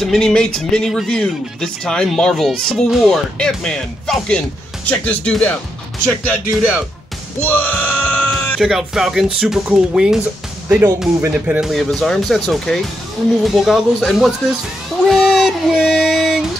to Minimates mini review. This time Marvel, Civil War, Ant-Man, Falcon. Check this dude out. Check that dude out. What? Check out Falcon's super cool wings. They don't move independently of his arms, that's okay. Removable goggles, and what's this? Red Wing!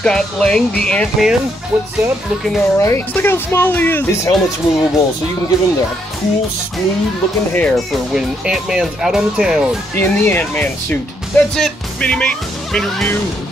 Scott Lang, the Ant-Man. What's up? Looking alright? Look how small he is! His helmet's removable, so you can give him the cool, smooth looking hair for when Ant-Man's out on the town in the Ant-Man suit. That's it! Minimate, mini review.